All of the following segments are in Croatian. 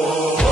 Oh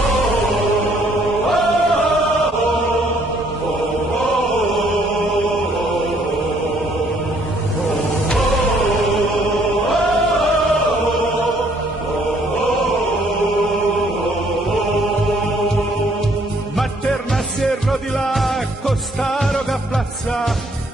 nas je rodila ko staroga placa.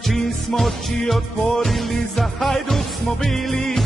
Čim smo oči otvorili za Hajduk smo bili.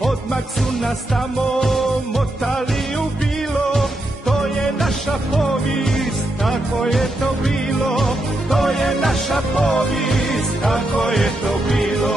Odmah su nas tamo motali u bilo. To je naša povijest, tako je to bilo. To je naša povijest, tako je to bilo.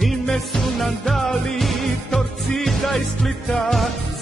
Ime su nam dali Torcida iz Splita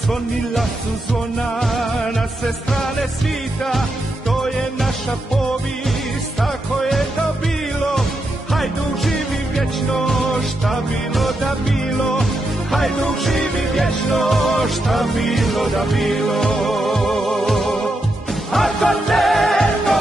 Zvonila su zvona sve strane svita To je naša povijest, tako je to bilo. Hajduk živi vječno, šta bilo da bilo. Hajduk živi vječno, šta bilo da bilo. Ako te to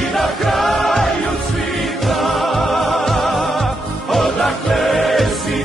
i na kraju svita Odakle si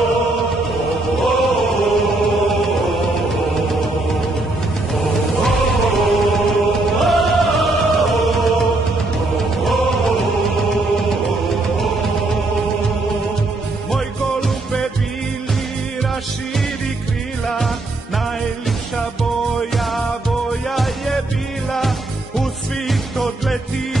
odletí